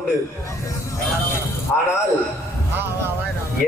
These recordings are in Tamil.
உண்டு. ஆனால்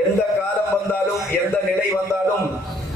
எந்த காலம் வந்தாலும் எந்த நிலை வந்தாலும்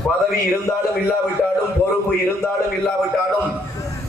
பதவி இருந்தாலும் இல்லாவிட்டாலும் பொறுப்பு இருந்தாலும் இல்லாவிட்டாலும்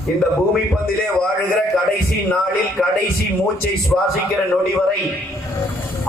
இந்த பூமி பந்திலே வாழுகிற கடைசி நாளில் கடைசி மூச்சை சுவாசிக்கிற நொடி வரை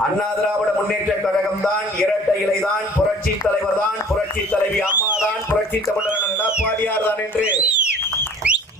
அண்ணா திராவிட முன்னேற்ற கழகம் தான் இரட்டை இலைதான் புரட்சி தலைவர் தான் புரட்சி தலைவி அம்மா தான் புரட்சி தமிழர் எடப்பாடியார் தான் என்று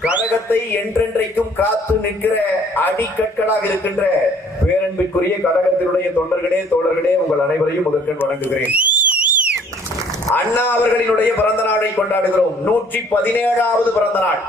கழகத்தை என்றென்றைக்கும் காத்து நிற்கிற அடிக்கற்களாக இருக்கின்ற பேரன்பிற்குரிய கழகத்தினுடைய தொண்டர்களே தோழர்களே உங்கள் அனைவரையும் முதற்கண் வணங்குகிறேன். அண்ணா அவர்களினுடைய பிறந்த நாளை கொண்டாடுகிறோம். நூற்றி பதினேழாவது பிறந்த நாள்.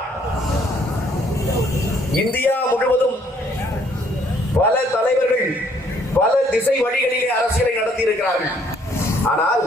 இந்தியா முழுவதும் பல தலைவர்கள் பல திசை வழிகளிலே அரசியலை நடத்தி இருக்கிறார்கள் ஆனால்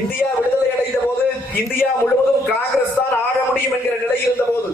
இந்தியா விடுதலை அடைந்த போது இந்தியா முழுவதும் காங்கிரஸ் தான் ஆட முடியும் என்கிற நிலை இருந்த போது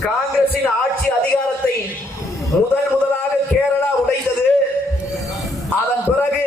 காங்கிரசின் ஆட்சி அதிகாரத்தை முதல் முதலாக கேரளா உடைத்தது. அதன் பிறகு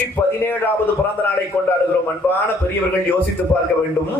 நூற்றி பதினேழாவது பிறந்த நாளை கொண்டாடுகிறோம். அன்பான பெரியவர்கள் யோசித்து பார்க்க வேண்டும்.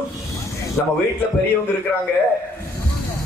நம்ம வீட்டுல பெரியவங்க இருக்கிறாங்க.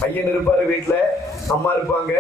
பையன் இருப்பாரு வீட்டுல அம்மா இருப்பாங்க.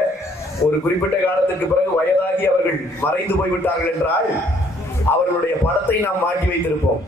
ஒரு குறிப்பிட்ட காலத்துக்கு பிறகு வயதாகி அவர்கள் மறைந்து போய்விட்டார்கள் என்றால் அவர்களுடைய படத்தை நாம் மாட்டி வைத்திருப்போம்.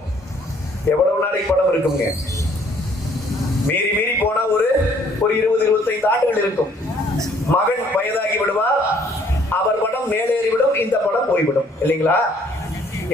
எவ்வளவு நாளைக்கு படம் இருக்குங்க மீறி மீறி போனா ஒரு ஒரு இருபது இருபத்தைந்து ஆண்டுகள் இருக்கும். மகன் வயதாகி விடுவார் அவர் படம் மேலேறிவிடும் இந்த படம் போய்விடும். இல்லைங்களா?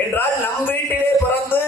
என்றால் நம் வீட்டிலே பிறந்து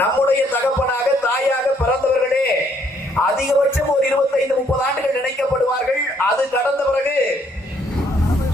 நம்முடைய தகப்பனாக தாயாக பிறந்தவர்களே அதிகபட்சம் ஒரு இருபத்தைந்து முப்பது ஆண்டுகள் நினைக்கப்படுவார்கள். அது கடந்த பிறகு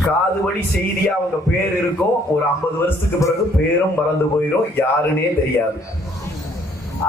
காது வழி செய்தியா அவங்க பேர் இருக்கும் ஒரு ஐம்பது வருஷத்துக்கு பிறகு பேரும் மறந்து போயிடும் யாருன்னே தெரியாது.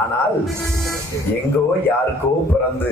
ஆனால் எங்கோ யாருக்கோ பிறந்து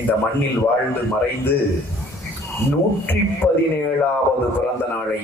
இந்த மண்ணில் வாழ்ந்து மறைந்து நூற்றி பதினேழாவது பிறந்த நாளை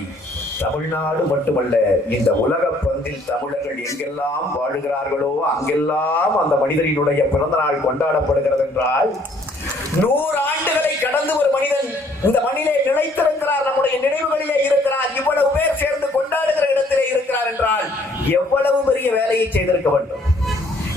தமிழ்நாடு மட்டுமல்ல இந்த உலக பந்தில் தமிழர்கள் எங்கெல்லாம் வாழுகிறார்களோ அங்கெல்லாம் அந்த மனிதனினுடைய பிறந்த நாள் கொண்டாடப்படுகிறது என்றால் நூறு ஆண்டுகளை கடந்து ஒரு மனிதன் இந்த மண்ணிலே நிலைத்திருக்கிறார் நம்முடைய நினைவுகளிலே இருக்கிறார் இவ்வளவு பேர் சேர்ந்து கொண்டாடுகிற இடத்திலே இருக்கிறார் என்றால் எவ்வளவு பெரிய வேலையை செய்திருக்க வேண்டும்?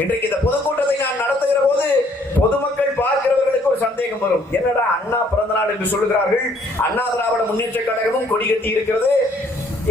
இன்றைக்கு இந்த பொதுக்கூட்டத்தை நான் நடத்துகிற போது பொதுமக்கள் பார்க்கிறவர்களுக்கு ஒரு சந்தேகம் வரும். என்னடா அண்ணா பிறந்த நாள் என்று சொல்லுகிறார்கள்? அண்ணா திராவிட முன்னேற்ற கழகமும் கொடி கட்டி இருக்கிறது.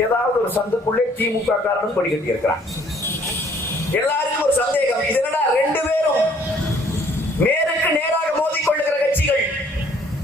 ஏதாவது ஒரு சந்துக்குள்ளே திமுக காரனும் படிக்கட்டி இருக்கிறான் எல்லாருக்கும் ஒரு சந்தேகம். இது ரெண்டு பேரும் நேருக்கு நேராக மோதிக்கொள்ளுகிற கட்சிகள்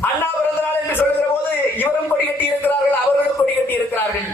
அண்ணா பிறந்தநாள் என்று சொல்லுகிற போது இவரும் படிக்கட்டி இருக்கிறார்கள் அவர்களும் கொடி கட்டி இருக்கிறார்கள்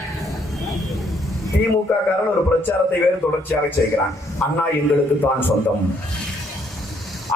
திமுக காரன் ஒரு பிரச்சாரத்தை வேறு தொடர்ச்சியாக செய்கிறான். அண்ணா எங்களுக்கு தான் சொந்தம்.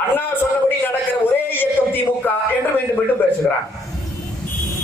அண்ணா சொன்னபடி நடக்கிற ஒரே இயக்கம் திமுக என்று மீண்டும் மீண்டும் பேசுகிறான்.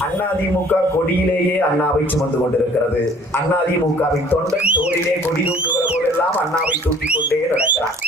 அண்ணா திமுக கொடியிலேயே அண்ணாவை சுமந்து கொண்டிருக்கிறது. அண்ணா திமுகவின் தொண்டன் தோளிலே கொடி தூக்குகிற போதெல்லாம் அண்ணாவை தூக்கிக் கொண்டே நடக்கிறான்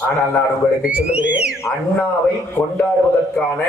ஆனால் நான் உங்களுக்கு சொல்லுகிறேன் அண்ணாவை கொண்டாடுவதற்கான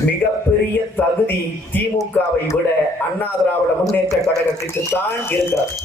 மிகப்பெரிய தகுதி திமுகவை விட அண்ணா திராவிட முன்னேற்ற கழகத்திற்கு தான் இருக்கிறது.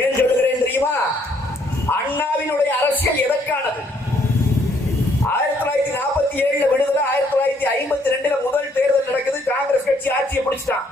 ஏன் சொல்லுகிறேன் தெரியுமா? அண்ணாவினுடைய அரசியல் எதற்கானது? ஆயிரத்தி தொள்ளாயிரத்தி நாற்பத்தி ஏழுல விடுதலை ஆயிரத்தி தொள்ளாயிரத்தி ஐம்பத்தி ரெண்டுல முதல் தேர்தல் காங்கிரஸ் கட்சி ஆட்சியை பிடிச்சிட்டான்.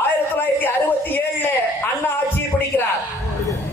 ஆயிரத்தி தொள்ளாயிரத்தி அறுபத்தி ஏழுல அண்ணா ஆட்சியை பிடிக்கிறார்.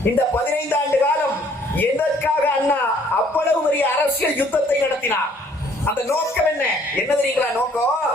இந்த பதினைந்து ஆண்டு காலம் எதற்காக அண்ணா அவ்வளவு பெரிய அரசியல் யுத்தத்தை நடத்தினார்? அந்த நோக்கம் என்ன? என்ன தெரியுங்களா நோக்கம்?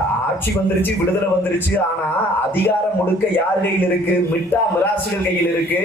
ஆட்சி வந்துருச்சு விடுதலை வந்துருச்சு ஆனா அதிகாரம் முழுக்க யார் கையில் இருக்கு? மிட்டா மிராசுகள் கையில் இருக்கு.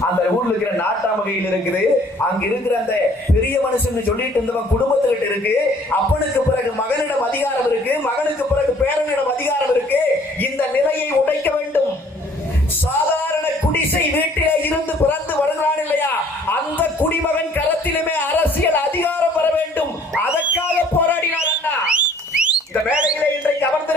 அந்த ஊர்ல இருக்கிற நாட்டாம கையில் இருக்குது. அங்க இருக்கிற அந்த பெரிய மனுஷன் சொல்லிட்டு இருந்தவன் குடும்பத்துக்கிட்ட இருக்கு. அப்பனுக்கு பிறகு மகனிடம் அதிகாரம் இருக்கு. மகனுக்கு பிறகு பேரனிடம் அதிகாரம் இருக்கு.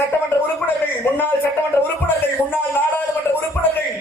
சட்டமன்ற உறுப்பினர்கள் முன்னாள் சட்டமன்ற உறுப்பினர்கள் முன்னாள் நாடாளுமன்ற உறுப்பினர்கள்.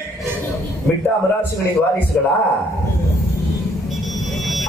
மிட்டா மிராசுகளின் வாரிசுகளா?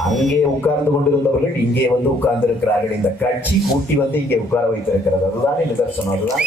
அங்கே உட்கார்ந்து கொண்டிருந்தவர்கள் இங்கே வந்து உட்கார்ந்து இருக்கிறார்கள் இந்த கட்சி கூட்டி வந்து இங்கே உட்கார வைத்திருக்கிறது. அதுதான் நிதர்சனம் அதுதான்.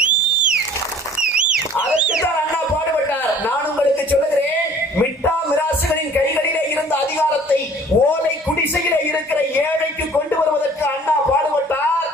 அதற்குத்தான் அண்ணா பாடுபட்டார். நான் உங்களுக்கு சொல்லுகிறேன் மிட்டா மிராசுகளின் கைகளிலே இருந்த அதிகாரத்தை ஓலை குடிசையிலே இருக்கிற ஏழைக்கு கொண்டு வருவதற்கு அண்ணா பாடுபட்டார்.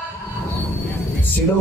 சில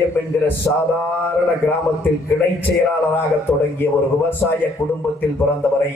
சிலுவம்பாளையம் என்கிற சாதாரண கிராமத்தில் கிளை செயலாளராக தொடங்கிய ஒரு விவசாய குடும்பத்தில் பிறந்தவரை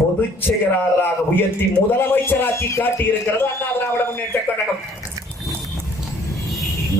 பொதுச் செயலாளராக உயர்த்தி முதலமைச்சராக்கி காட்டி இருக்கிறது அண்ணா திராவிட முன்னேற்ற கழகம்.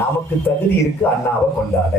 நமக்கு தகுதி இருக்கு அண்ணாவை கொண்டாட.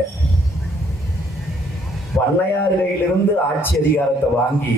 பண்ணையாறுகையிலிருந்து ஆட்சி அதிகாரத்தை வாங்கி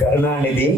கருணாநிதி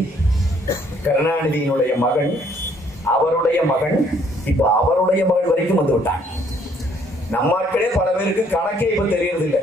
கருணாநிதியினுடைய மகன் அவருடைய மகன் இப்ப அவருடைய மகன் வரைக்கும் வந்து விட்டாங்க. நம்ம ஆட்களே பல பேருக்கு கணக்கே இப்ப தெரியறது இல்லை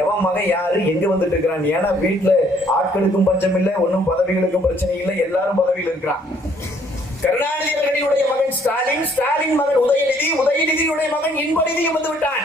எவன் மகன் யாரு எங்க வந்துட்டு இருக்கிறான்? ஏன்னா வீட்டுல ஆட்களுக்கும் பஞ்சம் இல்லை ஒன்னும் பதவிகளுக்கும் பிரச்சனை இல்லை எல்லாரும் பதவியில் இருக்கிறான் கருணாநிதி அவர்களுடைய மகன் ஸ்டாலின் ஸ்டாலின் மகன் உதயநிதி உதயநிதியுடைய மகன் இன்பநிதியும் வந்து விட்டான்.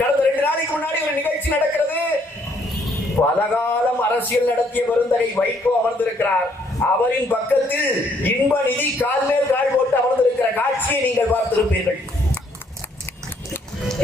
கடந்த ரெண்டு நாளைக்கு முன்னாடி ஒரு நிகழ்ச்சி நடக்கிறது. பலகாலம் அரசியல் நடத்திய பெருந்தகை வைகோ அமர்ந்திருக்கிறார். அவரின் பக்கத்தில் இன்ப நிதி கால் மேல் கால் போட்டு அமர்ந்திருக்கிற காட்சியை நீங்கள் பார்த்திருப்பீர்கள்.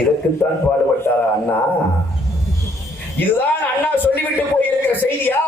இதற்குத்தான் பாடுபட்டாரா அண்ணா? இதுதான் அண்ணா சொல்லிவிட்டு போயிருக்கிற செய்தியா?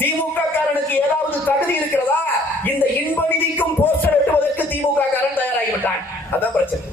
திமுக காரனுக்கு ஏதாவது தகுதி இருக்கிறதா? இந்த இன்ப நிதிக்கும் போஸ்டர் வெட்டுவதற்கு திமுக காரன் தயாராகிவிட்டான். அதான் பிரச்சனை.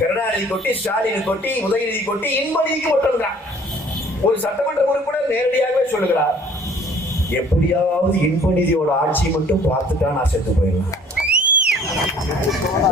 கருணாநிதி கொட்டி ஸ்டாலின் கொட்டி உதயநிதி கொட்டி இன்ப நிதிக்கு ஒட்டுறான் ஒரு சட்டமன்ற உறுப்பினர் நேரடியாகவே சொல்லுகிறார். எப்படியாவது இன்ப நிதியோட ஆட்சி மட்டும் பார்த்துட்டா நான் செத்து போயிடலாம்.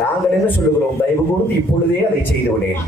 நாங்கள் என்ன சொல்லுகிறோம்? தயவு கூர்ந்து இப்பொழுதே அதை செய்து விடேன்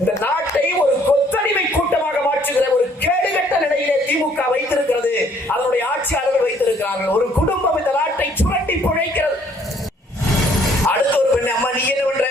இந்த நாட்டை ஒரு கொத்தடிமை கூட்டமாக மாற்றுகிற ஒரு கேடுகட்ட நிலையிலே திமுக வைத்திருக்கிறது. அதனுடைய ஆட்சியாளர்கள் வைத்திருக்கிறார்கள். ஒரு குடும்பம் இந்த நாட்டை சுரண்டி பிழைக்கிறது. அடுத்த ஒரு பெண் அம்மா நீ என்ன பண்ற?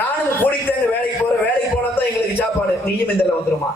நானும் கூடித்தேங்க வேலைக்கு போறேன். வேலைக்கு போனா தான் எங்களுக்கு சாப்பாடு. நீயும் இந்த வந்துருமா?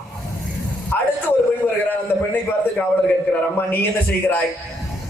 அடுத்து ஒரு பெண் வருகிறார். அந்த பெண்ணை பார்த்து காவலர் கேட்கிறார் அம்மா நீ என்ன செய்கிறாய்?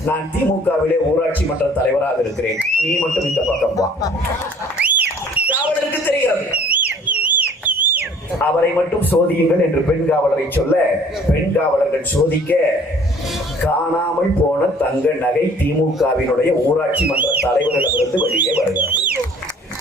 நான் திமுகவிலே ஊராட்சி மன்ற தலைவராக இருக்கிறேன். நீ மட்டும் இந்த பக்கம் வா. காவலருக்கு தெரிகிறது. அவரை மட்டும் சோதியுங்கள் என்று பெண் காவலரை சொல்ல பெண் காவலர்கள் சோதிக்க காணாமல் போன தங்க நகை திமுகவினுடைய ஊராட்சி மன்ற தலைவரிடமிருந்து வெளியே வருகிறது.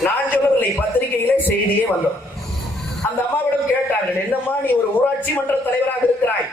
நான் சொல்லவில்லை பத்திரிகையிலே செய்தியே வந்தோம் அந்த அம்மாவிடம் கேட்டார்கள் என்னம்மா நீ ஒரு ஊராட்சி மன்ற தலைவராக இருக்கிறாய்?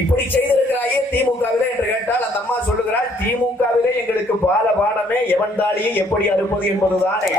இப்படி செய்திருக்கிறாயே திமுகவிலே என்று கேட்டால் அந்த அம்மா சொல்லுகிறாள் திமுகவிலே எங்களுக்கு பால பாடமே எவன்தாலியை எப்படி அறுப்பது என்பதுதானே.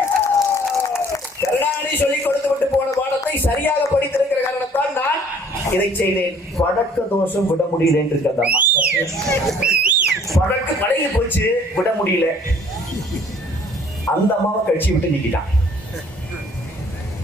கருணாநிதி சொல்லிக் கொடுத்து விட்டு போன பாடத்தை சரியாக படித்திருக்கிற காரணத்தால் நான் இதை செய்தேன். வடக்கு தோஷம் விட முடியல என்று அந்த அம்மா. பழக்க பழகி போச்சு விட முடியல. அந்த அம்மாவை கட்சி விட்டு நீக்கிட்டான்.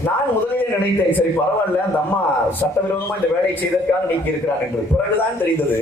நான் முதலில் நினைத்தேன் சரி பரவாயில்ல அந்த அம்மா சட்டவிரோதமா இந்த வேலையை செய்தற்காக நீக்கி இருக்கிறார் என்று பிறகுதான் தெரிந்தது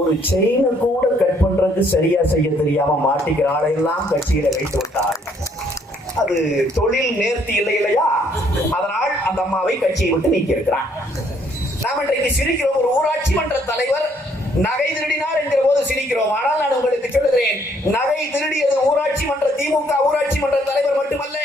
ஒரு செயினை கூட கட் பண்றது சரியா செய்ய தெரியாம மாட்டிக்கிற ஆளையெல்லாம் கட்சியில வைத்து விட்டாள் அது தொழில் நேர்த்தி இல்லை இல்லையா? அதனால் அந்த அம்மாவை கட்சியை விட்டு நீக்கி இருக்கிறான். நாம் இன்றைக்கு சிரிக்கிறோம் ஒரு ஊராட்சி மன்ற தலைவர் நகை திருடினார் என்கிற போது சிரிக்கிறோம். ஆனால் நான் உங்களுக்கு சொல்லுகிறேன் நகை திருடியது ஊராட்சி மன்ற திமுக ஊராட்சி மன்ற தலைவர் மட்டுமல்ல.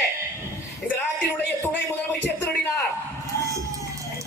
இந்த துணை முதலமைச்சர் திருடினார்.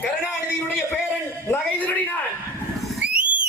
கருணாநிதியினுடைய பேரன் நகை திருடினான்.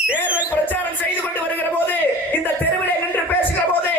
தேர்தல் பிரச்சாரம் செய்து கொண்டு வருகிற போது இந்த தெருவிலே நின்று பேசுகிற போது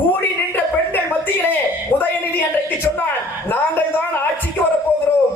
கூடி நின்ற பெண்கள் மத்தியிலே உதயநிதி அன்றைக்கு சொன்னார் நாங்கள் தான் ஆட்சிக்கு வரப்போகிறோம்.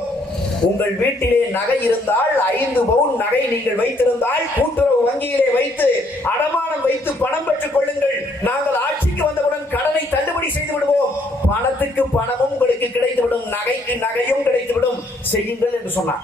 உங்கள் வீட்டிலே நகை இருந்தால் ஐந்து பவுன் நகை நீங்கள் வைத்திருந்தால் கூட்டுறவு வங்கியிலே வைத்து அடமானம் வைத்து பணம் பெற்றுக் கொள்ளுங்கள். நாங்கள் ஆட்சிக்கு வந்தவுடன் கடனை தள்ளுபடி செய்து விடுவோம். பணத்துக்கு பணமும் உங்களுக்கு கிடைத்துவிடும் நகைக்கு நகையும் கிடைத்துவிடும். செய்யுங்கள் என்று சொன்னான்.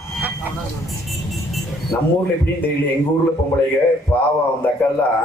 நம்ம ஊர்ல எப்படின்னு தெரியல எங்க ஊர்ல பொம்பளைங்க பாவம் அந்த அக்கெல்லாம்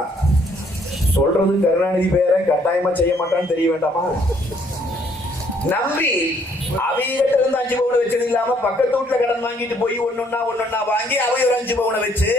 சொல்றது கருணாநிதி பேரை கட்டாயமா செய்ய மாட்டான்னு தெரிய வேண்டாமா? நம்பி அவங்க இருந்து அஞ்சு பவுனை வச்சது இல்லாம பக்கத்து வீட்டுல கடன் வாங்கிட்டு போய் ஒன்னொன்னா ஒன்னொன்னா வாங்கி அவை ஒரு அஞ்சு பவுனை வச்சு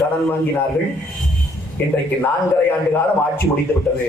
கடன் வாங்கினார்கள். இன்றைக்கு நான்கரை ஆண்டு காலம் ஆட்சி முடிந்து விட்டது.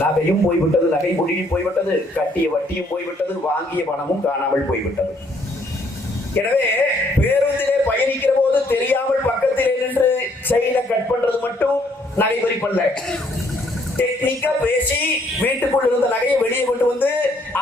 நகையும் போய்விட்டது நகை முடியும் போய்விட்டது கட்டிய வட்டியும் போய்விட்டது வாங்கிய பணமும் காணாமல் போய்விட்டது. எனவே பேருந்திலே பயணிக்கிற போது தெரியாமல் பக்கத்திலே நின்று செயல கட் பண்றது மட்டும் நகைபறிப்பல்ல டெக்னிக்கா பேசி வீட்டுக்குள் இருந்த நகையை வெளியே கொண்டு வந்து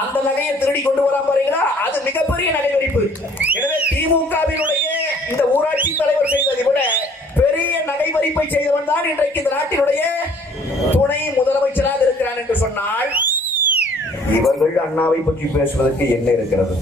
அந்த நகையை திருடி கொண்டு வராம பாருங்களா அது மிகப்பெரிய நகைபறிப்பு எனவே திமுகவினுடைய இந்த ஊராட்சி தலைவர் செய்ததை விட பெரிய நகைபறிப்பை செய்தவன் தான் இன்றைக்கு இந்த நாட்டினுடைய துணை முதலமைச்சராக இருக்கிறான் என்று சொன்னால் இவர்கள் அண்ணாவை பற்றி பேசுவதற்கு என்ன இருக்கிறது?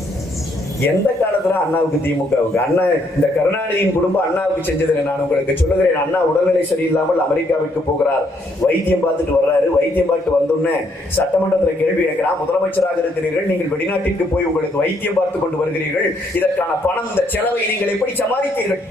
எந்த காலத்துல அண்ணாவுக்கு திமுகவுக்கு? அண்ணா இந்த கருணாநிதியின் குடும்பம் அண்ணாவுக்கு செஞ்சது நான் உங்களுக்கு சொல்லுகிறேன் அண்ணா உடல்நிலை சரியில்லாமல் அமெரிக்காவிற்கு போகிறார். வைத்தியம் பார்த்துட்டு வர்றாரு. வைத்தியம் பார்த்து வந்தோடனே சட்டமன்றத்தில் கேள்வி கேட்கிறான். முதலமைச்சராக இருக்கிறீர்கள் நீங்கள் வெளிநாட்டிற்கு போய் உங்களுக்கு வைத்தியம் பார்த்து கொண்டு வருகிறீர்கள். இதற்கான பணம் இந்த செலவை நீங்கள் எப்படி சமாளித்தீர்கள்?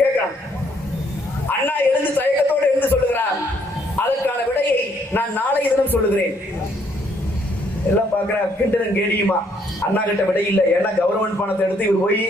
கேட்கிறான். அண்ணா எழுந்து தயக்கத்தோடு எழுந்து சொல்லுகிறார். அதற்கான விடையை நான் நாளை தினம் சொல்லுகிறேன். எல்லாம் பாக்குறேன் கிண்டனும் கேடியுமா அண்ணா கிட்ட விட இல்லை. ஏன்னா கவர்மெண்ட் பணத்தை எடுத்து இவர் போய்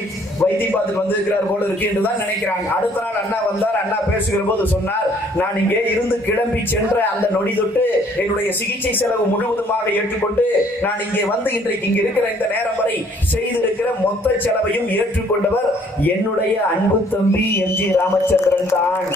வைத்தியம் பார்த்துட்டு வந்திருக்கிறார் போல இருக்கு என்று தான் நினைக்கிறாங்க. அடுத்த நாள் அண்ணா வந்தார். அண்ணா பேசுகிற போது சொன்னார் நான் இங்கே இருந்து கிளம்பி சென்ற அந்த நொடி தொட்டு என்னுடைய சிகிச்சை செலவு முழுவதுமாக ஏற்றுக்கொண்டு நான் இங்கே வந்து இன்றைக்கு இங்க இருக்கிற இந்த நேரம் வரை செய்திருக்கிற மொத்த செலவையும் ஏற்றுக்கொண்டவர் என்னுடைய அன்பு தம்பி எம் ஜி ராமச்சந்திரன் தான்.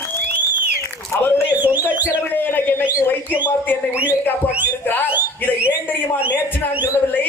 அவருடைய சொந்த செலவிலே என்னைக்கு வைத்தியம் பார்த்து என்னை உயிரை காப்பாற்றி இருக்கிறார் இதை ஏன் தெரியுமா? நேற்று நான் சொல்லவில்லை.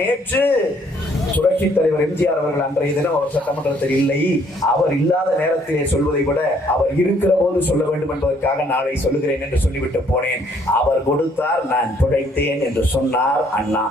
நேற்று புரட்சி தலைவர் எம்ஜிஆர் அவர்கள் அன்றைய தினம் அவர் சட்டமன்றத்தில் இல்லை. அவர் இல்லாத நேரத்திலே சொல்வதை விட அவர் இருக்கிற போது சொல்ல வேண்டும் என்பதற்காக நாளை சொல்லுகிறேன் என்று சொல்லிவிட்டு போனேன். அவர் கொடுத்தார் நான் பிழைத்தேன் என்று சொன்னார் அண்ணா.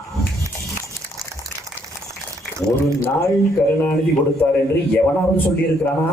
ஒரு நாள் கருணாநிதி கொடுத்தார் என்று எவனாவது சொல்லி இருக்கிறானா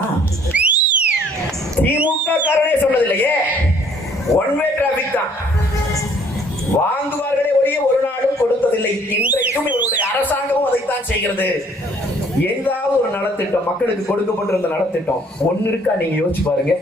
திமுக காரனே சொன்னதில்லையே. ஒன் வே டிராபிக் தான். வாங்குவார்களே ஒழிய ஒரு நாளும் கொடுத்ததில்லை. இன்றைக்கும் இவருடைய அரசாங்கமும் அதைத்தான் செய்கிறது. ஏதாவது ஒரு நலத்திட்டம் மக்களுக்கு கொடுக்கப்பட்டிருந்த நலத்திட்டம். ஒன்னு இருக்கா? நீங்க யோசிச்சு பாருங்க.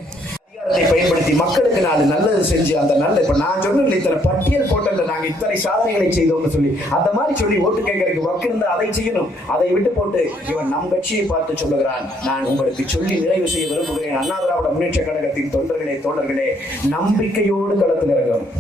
அதிகாரத்தை பயன்படுத்தி மக்களுக்கு நாலு நல்லது செஞ்சு அந்த நல்ல இப்ப நான் சொன்ன இத்தனை பட்டியல் போட்டல நாங்க இத்தனை சாதனைகளை செய்தோம்னு சொல்லி. அந்த மாதிரி சொல்லி ஓட்டு கேட்கறதுக்கு வக்கு இருந்தா அதை செய்யணும். அதை விட்டு போட்டு இவன் நம் கட்சியை பார்த்து சொல்லுகிறான். நான் உங்களுக்கு சொல்லி நிறைவு செய்ய விரும்புகிறேன். அண்ணா திராவிட முன்னேற்ற கழகத்தின் தொண்டர்களே தோழர்களே நம்பிக்கையோடு களத்தில் இறங்கணும்.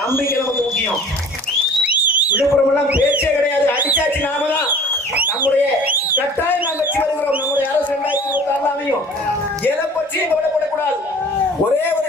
நம்பிக்கை நமக்கு முக்கியம். விழுப்புரம் எல்லாம் பேச்சே கிடையாது. அடிச்சாச்சு நாம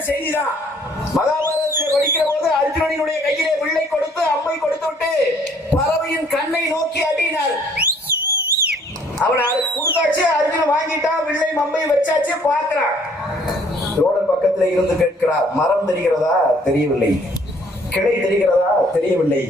செய்தி தான் மகாபாரதத்தில் படிக்கிற போது அர்ஜுனனுடைய கையிலே வில்லை கொடுத்து அம்மை கொடுத்து விட்டு பறவையின் கண்ணை நோக்கி அடினார். அவன் கொடுத்தாச்சு அர்ஜுன் வாங்கிட்டான் வில்லை மம்பை வச்சாச்சு பார்க்கிறான். ரோட பக்கத்துல இருந்து கேட்கிறார் மரம் தெரிகிறதா? தெரியவில்லை. கிளை தெரிகிறதா? தெரியவில்லை.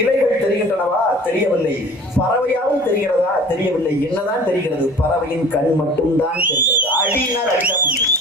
இலைகள் தெரிகின்றனவா? தெரியவில்லை. பறவையாவும் தெரிகிறதா? தெரியவில்லை. என்னதான் தெரிகிறது? பறவையின் கண் மட்டும்தான் தெரிகிறது. அடியினார் அடிச்சா முடியும்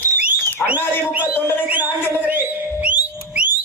அதிமுக தொண்டனுக்கு நான் சொல்லுகிறேன்.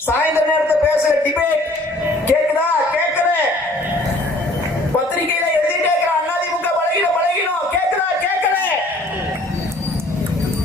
சாயந்தர நேரத்தை பேசுற டிபேட் கேக்குதா? கேட்கல பத்திரிகையில எழுதிட்டே இருக்கிற அதிமுக பழகினோம் பழகினோம். கேக்குதா? கேட்கல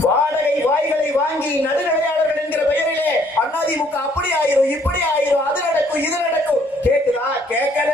வாடகை வாய்களை வாங்கி நடுநிலையாளர்கள் என்கிற பெயரிலே அதிமுக அப்படி ஆயிரும் இப்படி ஆயிரும் அது நடக்கும் இது நடக்கும். கேக்குதா? கேட்கல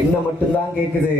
என்ன மட்டும்தான் கேக்குது?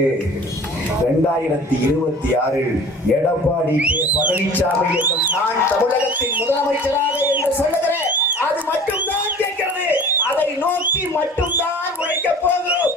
இரண்டாயிரத்தி இருபத்தி ஆறில் எடப்பாடி கே. பழனிசாமி என்னும் நான் தமிழகத்தின் முதலமைச்சராக என்று சொல்லுகிறேன். அது மட்டும்தான் கேட்கிறது. அதை நோக்கி மட்டும்தான் உழைக்க போகிறோம்.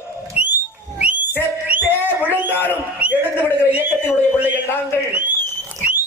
செத்தே விழுந்தாலும் எழுந்து விடுகிற இயக்கத்தினுடைய பிள்ளைகள் நாங்கள்.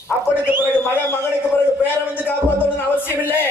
அப்பனுக்கு பிறகு மகன் மகனுக்கு பிறகு பேரை வந்து காப்பாற்றணும்னு அவசியம் இல்லை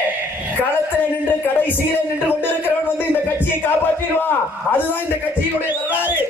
களத்துல நின்று கடைசியில நின்று கொண்டிருக்கிறவன் வந்து இந்த கட்சியை காப்பாற்றிடுவான். அதுதான் இந்த கட்சியினுடைய வரலாறு.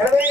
எனவே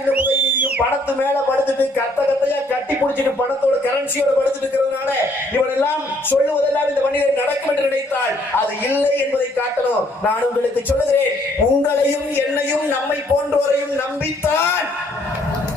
இந்த உதயநிதியும் பணத்து மேல படுத்துட்டு கத்த கத்தையா கட்டி பிடிச்சிட்டு பணத்தோட கரன்சியோட படுத்துட்டு இருக்கிறதுனால இவன் எல்லாம் சொல்லுவதெல்லாம் இந்த மனிதன் நடக்கும் என்று நினைத்தால் அது இல்லை என்பதை காட்டணும். நான் உங்களுக்கு சொல்லுகிறேன் உங்களையும் என்னையும் நம்மை போன்றோரையும் நம்பித்தான்.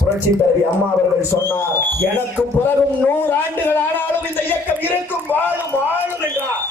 புரட்சி தலைவி அம்மா அவர்கள் சொன்னார் எனக்கு பிறகும் நூறு ஆண்டுகள் ஆனாலும் இந்த இயக்கம் இருக்கும் வாழும் வாழும் என்றார்.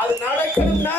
அது நடக்கணும்னா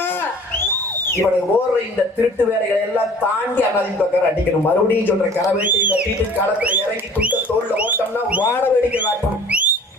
இவனை ஓடுற இந்த திருட்டு வேலைகளை எல்லாம் தாண்டி அதிமுக அடிக்கணும். மறுபடியும் சொல்ற கரவேட்டை கட்டிட்டு களத்துல இறங்கி துட்ட தோல்ல ஓட்டம்னா வாட வேடிக்கை காட்டும்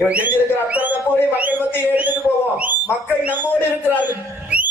இவன் செஞ்சிருக்கிற அத்தனை போய் மக்கள் மத்தியில் எடுத்துட்டு போவோம். மக்கள் நம்மோடு இருக்கிறார்கள்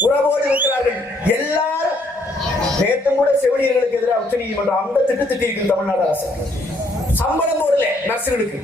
உறவோடு இருக்கிறார்கள். எல்லாரும் நேற்று கூட செவிலியர்களுக்கு எதிராக உச்ச நீதிமன்றம் அந்த திட்டு திட்டி இருக்கு தமிழ்நாடு அரசு. சம்பளம் போடல நர்சுகளுக்கு.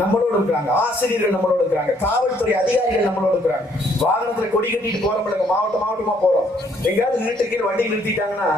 நம்மளோட இருக்கிறாங்க. ஆசிரியர்கள் நம்மளோட இருக்கிறாங்க. காவல்துறை அதிகாரிகள் நம்மளோட இருக்கிறாங்க. வாகனத்துல கொடி கட்டிட்டு போறோம் இல்லைங்க மாவட்ட மாவட்டமா போறோம். எங்கேயாவது கீழே வண்டி நிறுத்திட்டாங்கன்னா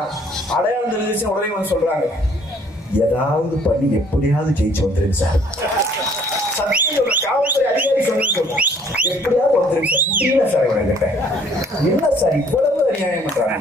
அடையாளம் தெரிஞ்சிச்சு உடனே வந்து சொல்றாங்க. ஏதாவது பண்ணி எப்படியாவது ஜெயிச்சு வந்துருங்க சார். காவல்துறை அதிகாரி சொன்னது சொல்றேன் எப்படியாவது வந்துருங்க சார். முடியல சார் இவனுங்கிட்ட என்ன சார் இவ்வளவு அநியாயம் பண்றாங்க?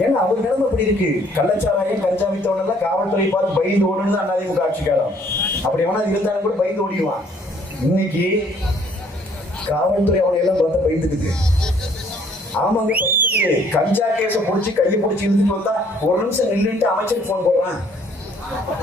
ஏன்னா அவர் நிலைமை இப்படி இருக்கு. கள்ளச்சாராயம் கஞ்சா வித்தவனெல்லாம் காவல்துறை பார்த்து பயந்து ஓடுன்னு தான் அதிமுக ஆட்சி காலம். அப்படி எவனா இருந்தாலும் கூட பயந்து ஓடிடுவான். இன்னைக்கு காவல்துறை அவனை எல்லாம் பார்த்து பயந்துக்குது. ஆமாங்க பயந்துக்குது. கஞ்சா கேஸ புடிச்சு கையை புடிச்சு இழுத்துட்டு வந்தா ஒரு நிமிஷம் நின்றுட்டு அமைச்சருக்கு போன் போடுறான்.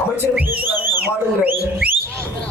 அமைச்சர் பேசுறாரு. ஆளுங்கிறாரு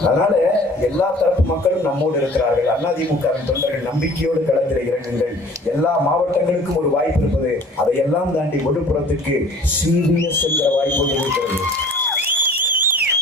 அதனால எல்லா தரப்பு மக்களும் நம்மோடு இருக்கிறார்கள். அதிமுகவின் தொண்டர்கள் நம்பிக்கையோடு களத்தில் இறங்குங்கள். எல்லா மாவட்டங்களுக்கும் ஒரு வாய்ப்பு இருப்பது அதையெல்லாம் தாண்டி ஒடுப்புறத்துக்கு சிபிஎஸ் என்கிற வாய்ப்பு இருக்கிறது.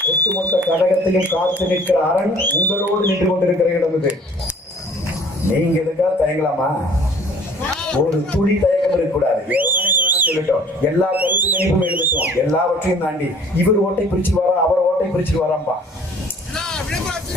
ஒட்டுமொத்த கடகத்தையும் காத்து நிற்கிற அரண் உங்களோடு நின்று கொண்டிருக்கிற இடம் இது. நீங்க எதுக்கா தயங்கலாமா? ஒரு துளி தயக்கம் இருக்கக்கூடாது. சொல்லட்டும் எல்லா கருத்து கணிப்பும் எழுதட்டும் எல்லாவற்றையும் தாண்டி இவர் ஓட்டை பிரிச்சு வரா அவர் ஓட்டை பிரிச்சு வராம்பா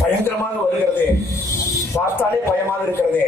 பயங்கரமாக வருகிறது. பார்த்தாலே பயமாக இருக்கிறதே.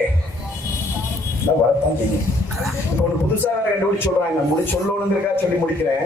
வரத்தான் செய்யும் இப்போ ஒன்று புதுசா வேற கண்டுபிடிச்சு சொல்றாங்க. முடி சொல்லணுங்கிறக்கா சொல்லி முடிக்கிறேன்.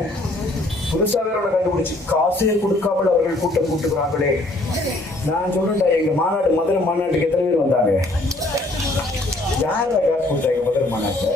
புதுசா வேற ஒன்று கண்டுபிடிச்சு காசே கொடுக்காமல் அவர்கள் கூட்டம் கூட்டுக்கிறாங்களே நான் சொல்றேன்டா எங்க மாநாடு மதுரை மாநாட்டுக்கு எத்தனை பேர் வந்தாங்க? யார் காசு கொடுத்தாங்க மதுரை மாநாட்டை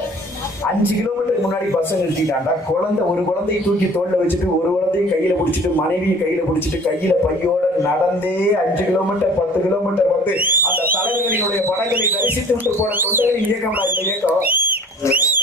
அஞ்சு கிலோமீட்டருக்கு முன்னாடி பஸ் நிறுத்திட்டாண்டா குழந்தை ஒரு குழந்தையை தூக்கி தோல்ல வச்சுட்டு ஒரு குழந்தையை கையில பிடிச்சிட்டு மனைவியை கையில பிடிச்சிட்டு கையில பையோட நடந்தே அஞ்சு கிலோமீட்டர் பத்து கிலோமீட்டர் வந்து அந்த தலைவர்களினுடைய படங்களை தரிசித்து விட்டு போன தொண்டர்களின் இயக்கம்டா இந்த இயக்கம்.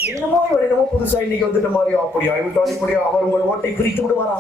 என்னமோ இவர் என்னமோ புதுசா இன்னைக்கு வந்துட்ட மாதிரியோ அப்படியோ இப்படியோ இப்படியோ அவர் உங்கள் ஓட்டை பிரித்து விடுவாரா?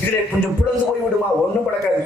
இதுல கொஞ்சம் பிளந்து போய் விடுமா? ஒண்ணும் படக்காது.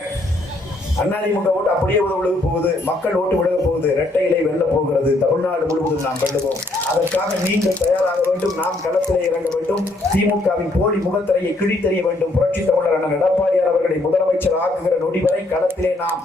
அதிமுக ஓட்டு அப்படியே உத விழுக போகுது. மக்கள் ஓட்டு விலக போகுது. இரட்டை இலை வெல்ல போகிறது. தமிழ்நாடு முழுவதும் நாம் வெல்லுவோம். அதற்காக நீங்கள் தயாராக வேண்டும். நாம் களத்திலே இறங்க வேண்டும். திமுகவின் போலி முகத்திரையை கிழித்தெறிய வேண்டும். புரட்சி தமிழர் அண்ணன் எடப்பாடியார் அவர்களை முதலமைச்சர் ஆக்குகிற நொடி வரை களத்திலே நாம்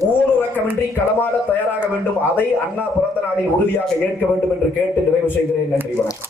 ஊனுறக்கமின்றி களமாட தயாராக வேண்டும். அதை அண்ணா பிறந்த நாளில் உறுதியாக ஏற்க வேண்டும் என்று கேட்டு நிறைவு செய்கிறேன். நன்றி வணக்கம்.